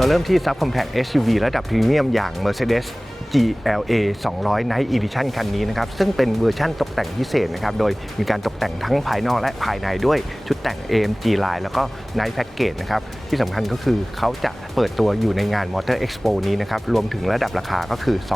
เราเริ่มที่ Subcompact SUV ระดับพรีเมียมอย่าง Mercedes GLA 200 Night Edition คันนี้นะครับ ซึ่งเป็นเวอร์ชั่นตกแต่งพิเศษนะครับ โดยมีการตกแต่งทั้งภายนอกและภายในด้วยชุดแต่ง AMG Line แล้วก็ Night Package นะครับ ที่สำคัญก็คือเขาจะเปิดตัวอยู่ในงาน Motor Expo นี้นะครับ รวมถึงระดับราคาก็คือ 2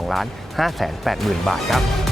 5 8 0 0 0 0 บาทครับ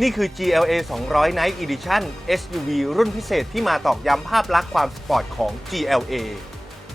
นี่คือ GLA 200 Night Edition SUV รุ่นพิเศษที่มาตอกย้ำภาพลักษณ์ความสปอร์ตของ GLA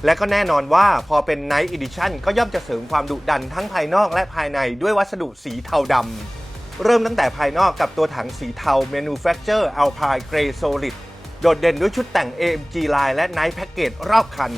และก็แน่นอนว่าพอเป็น Night Edition ก็ย่อมจะเสริมความดุดันทั้งภายนอกและภายในด้วยวัสดุสีเทาดำ เริ่มตั้งแต่ภายนอกกับตัวถังสีเทา Manufacture Alpine Grey Solid โดดเด่นด้วยชุดแต่ง AMG Line และ Night Package รอบคัน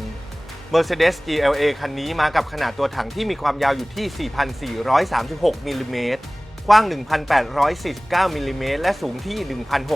Mercedes GLA คันนี้มากับขนาดตัวถังที่มีความยาวอยู่ที่ 4,436มิลลิเมตร กว้าง 1,849มิลลิเมตรและสูงที่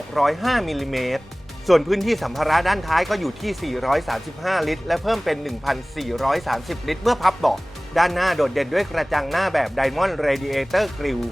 1,605มิลลิเมตรส่วนพื้นที่สัมภาระด้านท้ายก็อยู่ที่ 435 ลิตร และเพิ่มเป็น 1,430 ลิตร เมื่อพับเบาะด้านหน้าโดดเด่นด้วยกระจังหน้าแบบ Diamond Radiator Grille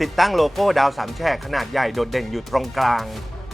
ติดตั้งโลโก้ดาวสามแฉกขนาดใหญ่โดดเด่นอยู่ตรงกลาง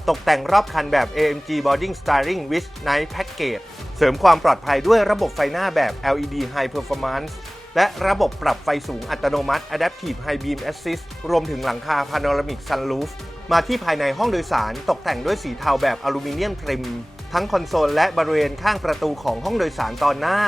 ตกแต่งรอบคันแบบ AMG Boarding Styling with Night Package เสริมความปลอดภัยด้วยระบบไฟหน้าแบบ LED High Performance และระบบปรับไฟสูงอัตโนมัติ Adaptive High Beam Assist รวมถึงหลังคา Panoramic Sunroof มาที่ภายในห้องโดยสารตกแต่งด้วยสีเทาแบบอลูมิเนียมทริม ทั้งคอนโซลและบริเวณข้างประตูของห้องโดยสารตอนหน้า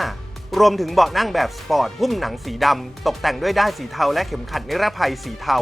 รวมถึงเบาะนั่งแบบสปอร์ตหุ้มหนังสีดำ ตกแต่งด้วยด้ายสีเทาและเข็มขัดนิรภัยสีเทา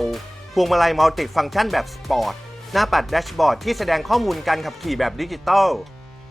พวงมาลัยมัลติฟังก์ชันแบบสปอร์ต หน้าปัดแดชบอร์ดที่แสดงข้อมูลการขับขี่แบบดิจิตอล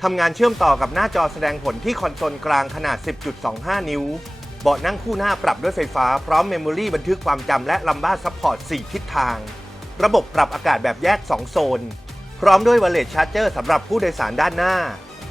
ทำงานเชื่อมต่อกับหน้าจอแสดงผลที่คอนโซลกลางขนาด 10.25 นิ้ว เบาะนั่งคู่หน้าปรับด้วยไฟฟ้าพร้อมเมมโมรีบันทึกความจำและลัมบ้าซัพพอร์ต 4 ทิศทาง ระบบปรับอากาศแบบแยก 2 โซน พร้อมด้วย Wireless Charger สำหรับผู้โดยสารด้านหน้า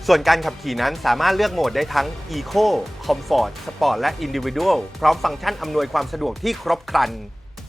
ส่วนการขับขี่นั้นสามารถเลือกโหมดได้ทั้ง Eco Comfort Sport และ Individual พร้อมฟังก์ชันอำนวยความสะดวกที่ครบครัน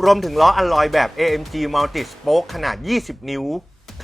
รวมถึงล้ออัลลอยแบบ AMG Multi Spoke ขนาด 20 นิ้ว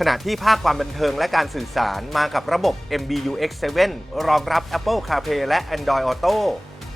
ขณะที่ภาคความบันเทิงและการสื่อสารมากับระบบ MBUX 7 รองรับ Apple CarPlay และ Android Auto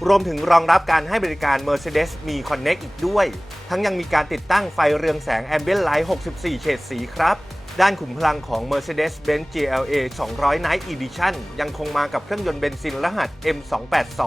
รวมถึงรองรับการให้บริการ Mercedes มี Connect อีกด้วย ทั้งยังมีการติดตั้งไฟเรืองแสง Ambient Light 64 เฉดสีครับ ด้านขุมพลังของ Mercedes-Benz GLA 200 Night Edition ยังคงมากับเครื่องยนต์เบนซินรหัส M282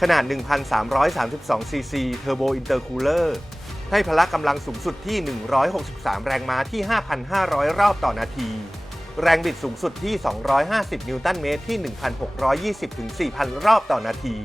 ขนาด 1,332 cc Turbo Intercooler ให้พละกำลังสูงสุดที่ 163 แรงม้าที่ 5,500 รอบต่อนาที แรงบิดสูงสุดที่ 250 นิวตันเมตรที่ 1,620ถึง4,000 รอบต่อนาที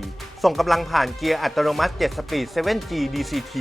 ส่งกำลังผ่านเกียร์อัตโนมัติ 7 สปีด 7G DCT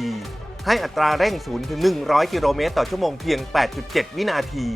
ให้อัตราเร่ง 0 ถึง 100 กิโลเมตรต่อชั่วโมงเพียง 8.7 วินาที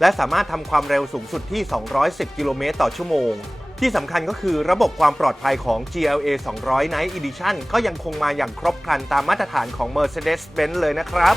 และสามารถทำความเร็วสูงสุดที่ 210 กิโลเมตรต่อชั่วโมง ที่สำคัญก็คือระบบความปลอดภัยของ GLA 200 Night Edition ก็ยังคงมาอย่างครบครันตามมาตรฐานของ Mercedes-Benz เลยนะครับ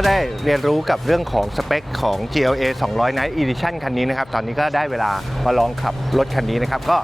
ก็ได้เรียนรู้กับเรื่องของสเปคของ GLA 200 Night Edition คันนี้นะครับ ตอนนี้ก็ได้เวลามาลองขับรถคันนี้นะครับ ก็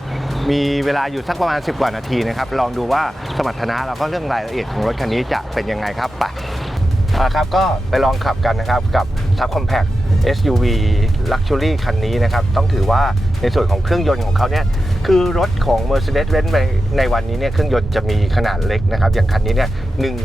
มีเวลาอยู่สักประมาณ 10 กว่านาทีนะครับ ลองดูว่าสมรรถนะแล้วก็เรื่องรายละเอียดของรถคันนี้จะเป็นยังไงครับไป อ่าครับก็ไปลองขับกันนะครับกับทับคอมแพค SUV Luxury คันนี้นะครับ ต้องถือว่าในส่วนของเครื่องยนต์ของเขาเนี่ย คือรถของ Mercedes-Benz ในในวันนี้เนี่ย เครื่องยนต์จะมีขนาดเล็กนะครับ อย่างคันนี้เนี่ย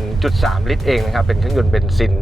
1.3 ลิตรเองนะครับ เป็นเครื่องยนต์เบนซิน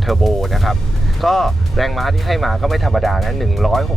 เทอร์โบนะครับ ก็ แรงม้าที่ให้มาก็ไม่ธรรมดานะ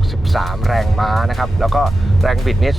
163 แรงม้านะครับ แล้วก็แรงบิดนี่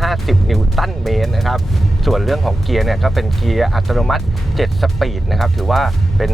250 นิวตันเมตรนะครับ ส่วนเรื่องของเกียร์เนี่ยก็เป็นเกียร์อัตโนมัติ 7 สปีดนะครับ ถือว่าเป็น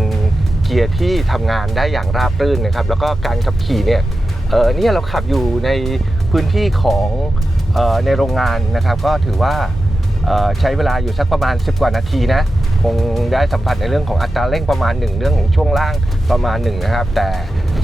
เกียร์ที่ทำงานได้อย่างราบรื่นนะครับ แล้วก็การขับขี่เนี่ย เออเนี่ยเราขับอยู่ในพื้นที่ของออในโรงงานนะครับ ก็ถือว่าใช้เวลาอยู่สักประมาณ 10 กว่านาทีนะคงได้สัมผัสในเรื่องของอัตราเร่งประมาณหนึ่งเรื่องของช่วงล่างประมาณหนึ่งนะครับ แต่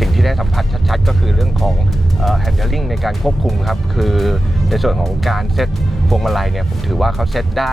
สิ่งที่ได้สัมผัสชัดๆ ก็คือเรื่องของ handling ในการควบคุมครับ คือในส่วนของการเซตพวงมาลัยเนี่ยผมถือว่าเขาเซตได้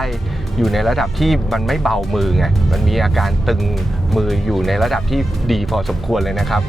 อยู่ในระดับที่มันไม่เบามือไง มันมีอาการตึงมืออยู่ในระดับที่ดีพอสมควรเลยนะครับ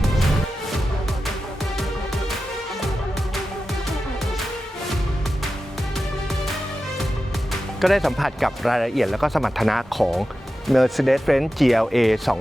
ก็ได้สัมผัสกับรายละเอียดแล้วก็สมรรถนะของ Mercedes-Benz GLA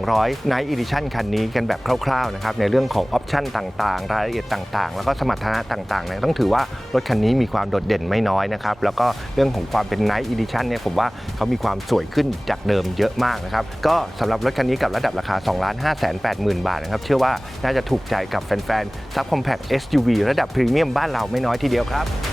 200 Night Edition คันนี้กันแบบคร่าวๆนะครับในเรื่องของออปชันต่างๆ รายละเอียดต่างๆ แล้วก็สมรรถนะต่างๆเนี่ยต้องถือว่ารถคันนี้มีความโดดเด่นไม่น้อยนะครับแล้วก็เรื่องของความเป็น Night Edition เนี่ยผมว่าเขามีความสวยขึ้นจากเดิมเยอะมากนะครับก็สำหรับรถคันนี้กับระดับราคา 2 5 8 0 0 0 0บาทนะครับเชื่อว่าน่าจะถูกใจกับแฟนๆ Subcompact SUV ระดับพรีเมียมบ้านเราไม่น้อยทีเดียวครับ